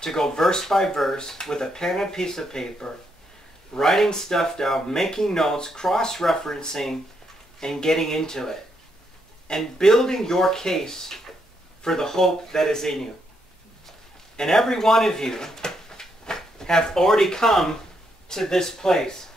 to go verse by verse with a pen and piece of paper, writing stuff down, making notes, cross-referencing, and getting into it. And building your case for the hope that is in you. And every one of you have already come to this place.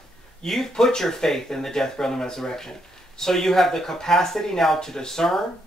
You've put your faith in the death, burial, and resurrection. So you have the capacity now to discern,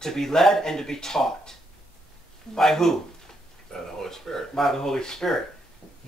to be led, and to be taught. By who? By the Holy Spirit. By the Holy Spirit.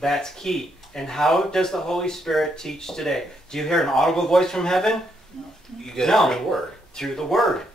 That's key. And how does the Holy Spirit teach today? Do you hear an audible voice from heaven? No. You get No. through the Word. Through the Word.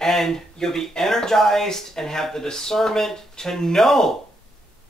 And you'll be energized and have the discernment to know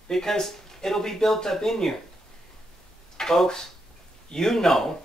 because it'll be built up in you. Folks, you know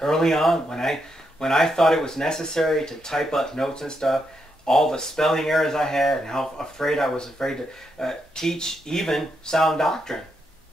early on when I when I thought it was necessary to type up notes and stuff, all the spelling errors I had and how afraid I was afraid to uh, teach even sound doctrine.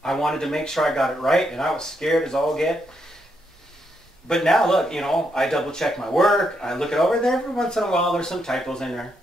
I wanted to make sure I got it right and I was scared as all get. But now look, you know, I double check my work, I look it over there every once in a while there's some typos in there.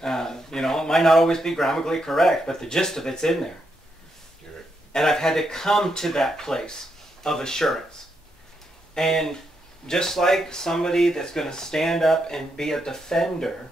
Uh, you know, it might not always be grammatically correct, but the gist of it's in there. And I've had to come to that place of assurance. And just like somebody that's going to stand up and be a defender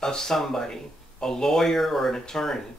of somebody, a lawyer or an attorney,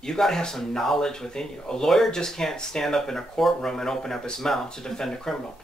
you got to have some knowledge within you. A lawyer just can't stand up in a courtroom and open up his mouth to defend a criminal.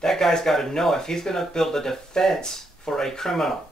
That guy's got to know if he's going to build a defense for a criminal,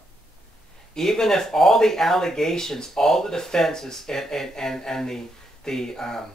even if all the allegations, all the defenses, and, and, and, and the, the um,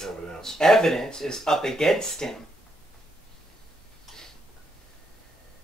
Evidence. evidence is up against him,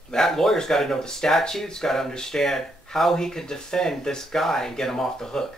that lawyer's got to know the statutes, got to understand how he can defend this guy and get him off the hook.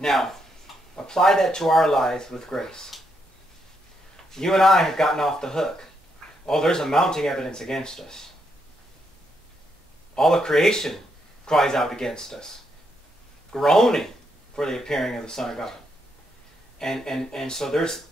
Now, apply that to our lives with grace. You and I have gotten off the hook. Oh, there's a mounting evidence against us. All of creation cries out against us, groaning for the appearing of the Son of God. And, and, and so there's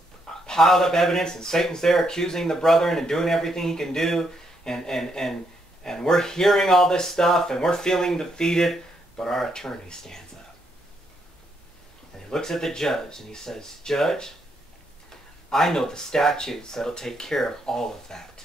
piled up evidence and Satan's there accusing the brethren and doing everything he can do. And, and, and, and we're hearing all this stuff and we're feeling defeated. But our attorney stands up. And he looks at the judge and he says, Judge, I know the statutes that'll take care of all of that.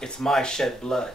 It's my shed blood.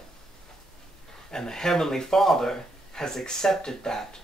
And the Heavenly Father has accepted that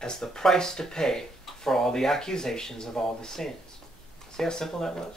as the price to pay for all the accusations of all the sins. See how simple that was?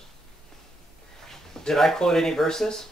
Did I quote any verses?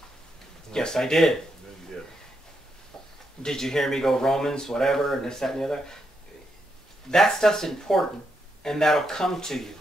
Yes, I did. No, did. Did you hear me go Romans, whatever, and this, that, and the other? That stuff's important, and that'll come to you.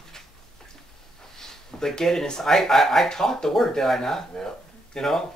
But get it inside. I, I, I taught the word, did I not? Yeah. You know,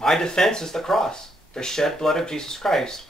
my defense is the cross, the shed blood of Jesus Christ.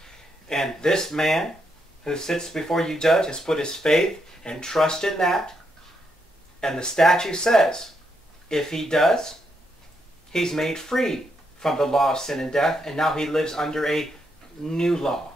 And this man who sits before you, judge, has put his faith and trust in that. And the statute says, if he does, he's made free from the law of sin and death, and now he lives under a new law.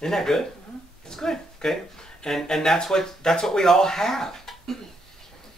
Isn't that good? Mm-hmm. It's good. Okay, and and that's what that's what we all have.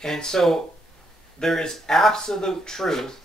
And so there is absolute truth,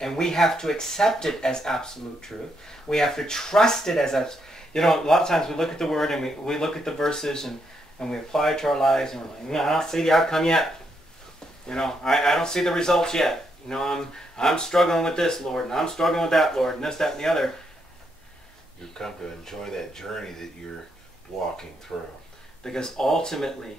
and we have to accept it as absolute truth. We have to trust it as abs- you know. A lot of times we look at the word and we, we look at the verses and, and we apply it to our lives and we're like, no, I don't see the outcome yet. You know, I, I don't see the results yet. You know, I'm I'm struggling with this, Lord, and I'm struggling with that, Lord, and this, that, and the other. You come to enjoy that journey that you're walking through. Because ultimately,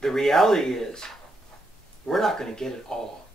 the reality is, we're not going to get it all.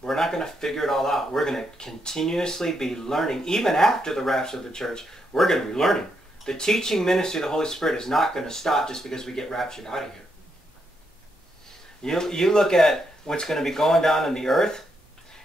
We're not going to figure it all out. We're going to continuously be learning. Even after the rapture of the church, we're going to be learning. The teaching ministry of the Holy Spirit is not going to stop just because we get raptured out of here. You, you look at what's going to be going down in the earth,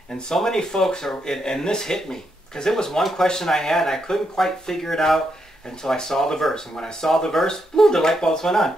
and so many folks are, and, and this hit me, because it was one question I had, and I couldn't quite figure it out until I saw the verse. And when I saw the verse, boom, the light bulbs went on.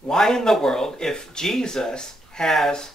Why in the world, if Jesus has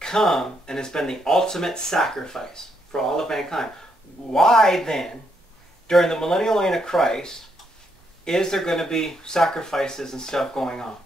come and has been the ultimate sacrifice for all of mankind, why then, during the millennial reign of Christ, is there going to be sacrifices and stuff going on?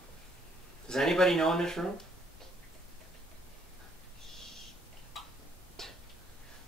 Does anybody know in this room?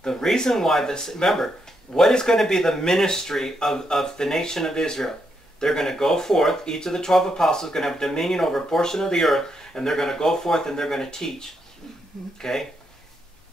The reason why this, remember, what is going to be the ministry of, of the nation of Israel? They're going to go forth. Each of the 12 apostles is going to have dominion over a portion of the earth, and they're going to go forth and they're going to teach. Okay?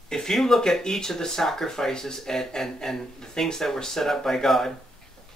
If you look at each of the sacrifices and, and, and the things that were set up by God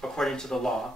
according to the law,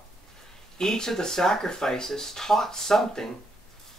each of the sacrifices taught something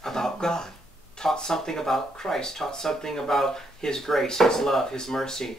about God, taught something about Christ, taught something about his grace, his love, his mercy,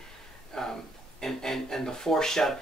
um, and, and, and the foreshadow.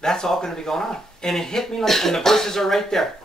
That's all going to be going on. And it hit me like, and the verses are right there.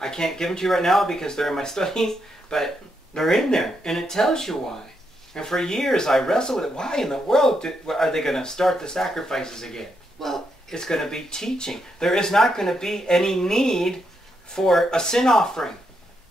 I can't give them to you right now because they're in my studies, but they're in there. And it tells you why. And for years I wrestled with it. Why in the world are they going to start the sacrifices again? Well, It's going to be teaching. There is not going to be any need for a sin offering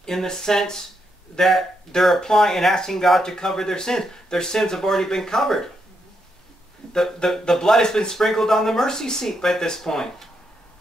in the sense that they're applying and asking God to cover their sins. Their sins have already been covered. The, the, the blood has been sprinkled on the mercy seat by this point.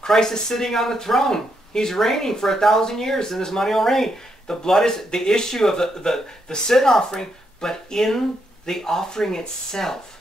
Christ is sitting on the throne. He's reigning for a thousand years and his money will reign. The blood is the issue of the, the, the sin offering, but in the offering itself,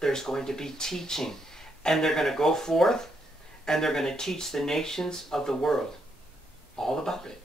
there's going to be teaching. And they're going to go forth and they're going to teach the nations of the world all about it.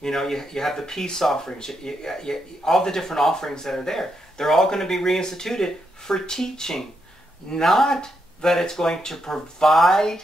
You know, you, you have the peace offerings, you, you, you, all the different offerings that are there. They're all going to be reinstituted for teaching. Not that it's going to provide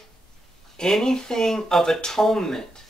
anything of atonement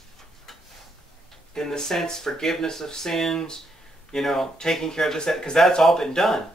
in the sense forgiveness of sins, you know, taking care of this, because that's all been done.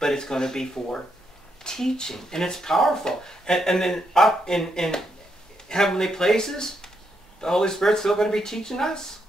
But it's going to be for teaching. And it's powerful. And, and then up in, in heavenly places, the Holy Spirit's still going to be teaching us.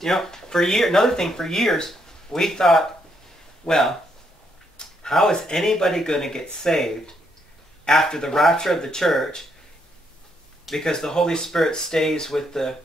You know, for year, another thing, for years, we thought, well, how is anybody going to get saved after the rapture of the church because the Holy Spirit stays with the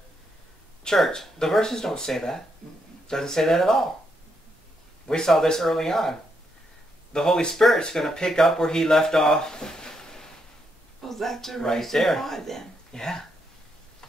church? The verses don't say that. Doesn't say that at all. We saw this early on. The Holy Spirit's going to pick up where he left off. well, that's a Right reason there. why then. Yeah.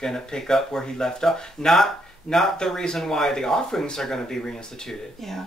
Going to pick up where he left off. Not not the reason why the offerings are going to be reinstituted. Yeah.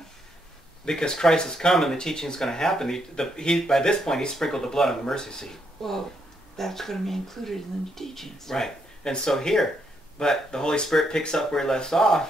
Because Christ has come and the teaching is going to happen. The, the, he, by this point, he sprinkled the blood on the mercy seat. Well, that's going to be included in the teachings. Right. And so here, but the Holy Spirit picks up where he left off.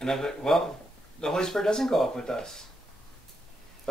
And I'm like, well, the Holy Spirit doesn't go up with us.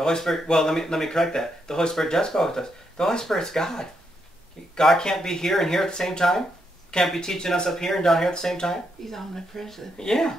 The Holy Spirit, well, let me, let me correct that. The Holy Spirit does go with us. The Holy Spirit's God. God can't be here and here at the same time. Can't be teaching us up here and down here at the same time. He's omnipresent. Yeah.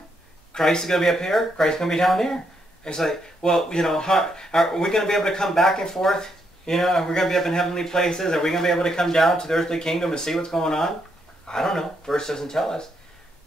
Christ is going to be up here. Christ is going to be down there. It's like, well, you know, how, are we going to be able to come back and forth? You know, are we going to be up in heavenly places? Are we going to be able to come down to the earthly kingdom and see what's going on? I don't know. Verse doesn't tell us.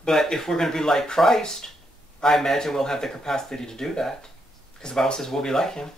But if we're going to be like Christ, I imagine we'll have the capacity to do that. Because the Bible says we'll be like him.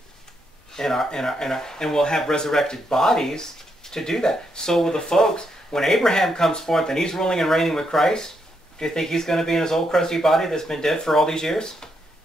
And, our, and, our, and, our, and we'll have resurrected bodies to do that. So will the folks, when Abraham comes forth and he's ruling and reigning with Christ, do you think he's going to be in his old crusty body that's been dead for all these years?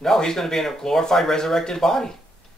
No, he's going to be in a glorified, resurrected body.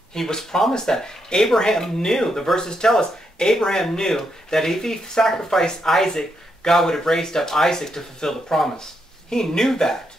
He was promised that. Abraham knew, the verses tell us, Abraham knew that if he sacrificed Isaac, God would have raised up Isaac to fulfill the promise. He knew that.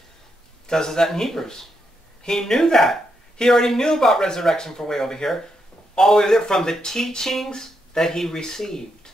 It tells us that in Hebrews. He knew that. He already knew about resurrection for way over here, all the way there from the teachings that he received.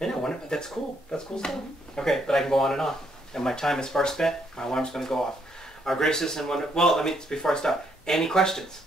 Isn't wonderful? That's cool. That's cool stuff. Mm-hmm. Okay, but I can go on and on. And my time is far spent. My alarm's going to go off. Our gracious and wonderful... Well, let me, before I stop, any questions?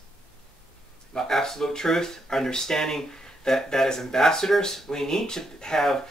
About absolute truth, understanding that, that as ambassadors, we need to have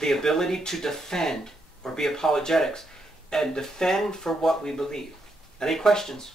the ability to defend or be apologetics and defend for what we believe. Any questions?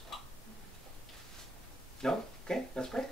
No? Okay, let's pray.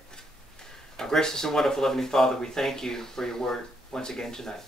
Our gracious and wonderful Heavenly Father, we thank you for your word once again tonight.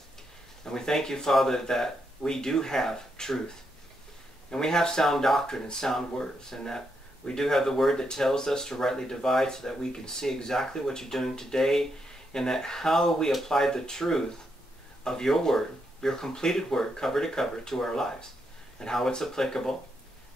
And we thank you, Father, that we do have truth. And we have sound doctrine and sound words. And that we do have the word that tells us to rightly divide so that we can see exactly what you're doing today and that how we apply the truth of your word, your completed word, cover to cover, to our lives. And how it's applicable,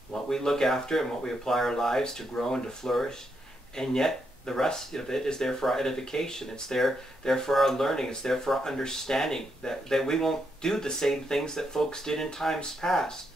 what we look after and what we apply our lives to grow and to flourish. And yet the rest of it is there for our edification. It's there, there for our learning. It's there for our understanding that, that we won't do the same things that folks did in times past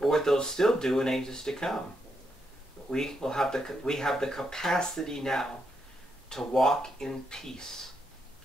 or what they'll still do in ages to come. We will have the, we have the capacity now to walk in peace,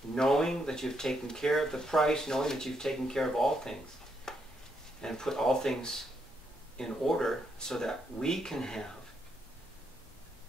knowing that you've taken care of the price, knowing that you've taken care of all things. and put all things in order so that we can have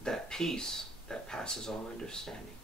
that peace that passes all understanding,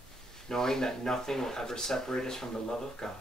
knowing that nothing will ever separate us from the love of God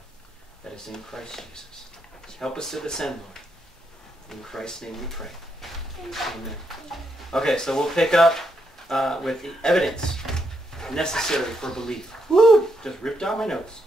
that is in Christ Jesus. Help us to descend, Lord. In Christ's name we pray. Amen. Okay, so we'll pick up uh, with the evidence necessary for belief. Woo! Just ripped out my notes.